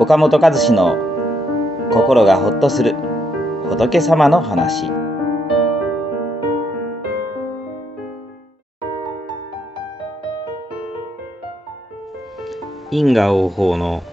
岡本和志の心がほっとする仏様の話。因果応報の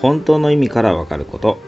本当の意味からわかること。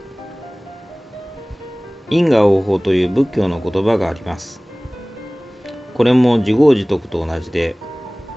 因果応報という仏教の言葉があります。これも自業自得と同じで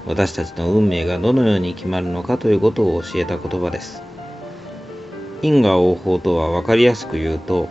私たちの運命がどのように決まるのかということを教えた言葉です。因果応報とは分かりやすく言うと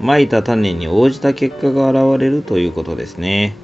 蒔いた種に応じた結果が現れるということですね。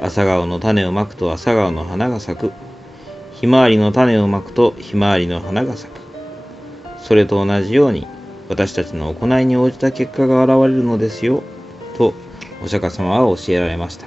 朝顔の種をまくと朝顔の花が咲く。ひまわりの種をまくとひまわりの花が咲く。それと同じように私たちの行いに応じた結果が現れるのですよとお釈迦様は教えられました。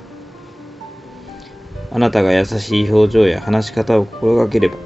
あなたが優しい表情や話し方を心がければ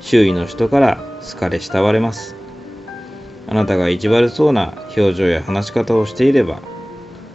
周囲の人から好かれ慕われます。あなたが意地悪そうな表情や話し方をしていれば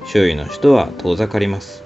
周囲の人は遠ざかります。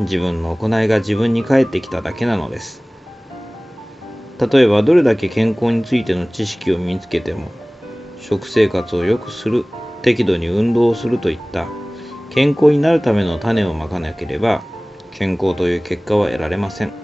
自分の行いが自分に返ってきただけなのです。例えばどれだけ健康についての知識を身につけても食生活を良くする適度に運動をするといった健康になるための種をまかなければ健康という結果は得られません。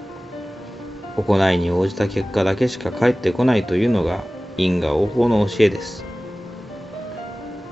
行いに応じた結果だけしか返ってこないというのが因果応報の教えです。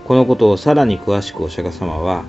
このことをさらに詳しくお釈迦様は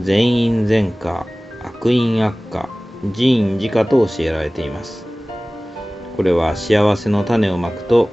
善因善果悪因悪果自因自果と教えられています。これは幸せの種をまくと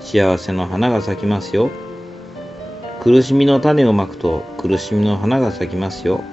幸せの花が咲きますよ。苦しみの種をまくと苦しみの花が咲きますよ。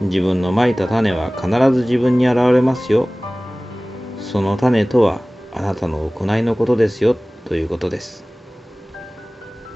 自分のまいた種は必ず自分に現れますよ。その種とはあなたの行いのことですよということです。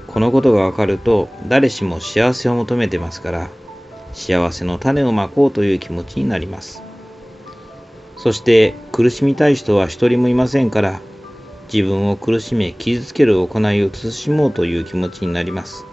このことがわかると誰しも幸せを求めてますから幸せの種をまこうという気持ちになります。そして苦しみたい人は一人もいませんから自分を苦しめ傷つける行いを慎もうという気持ちになります。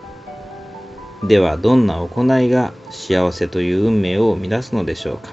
ではどんな行いが幸せという運命を生み出すのでしょうか。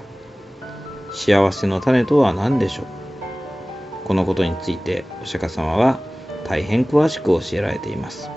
幸せの種とは何でしょう。このことについてお釈迦様は大変詳しく教えられています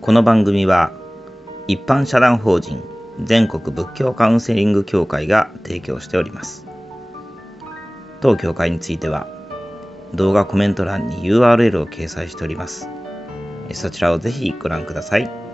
この番組は一般社団法人全国仏教カウンセリング協会が提供しております。当協会については動画コメント欄に URL を掲載しております。そちらをぜひご覧ください。